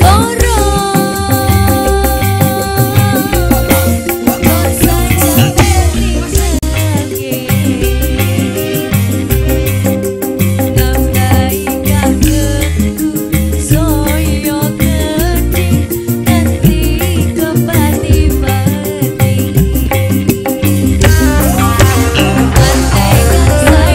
corro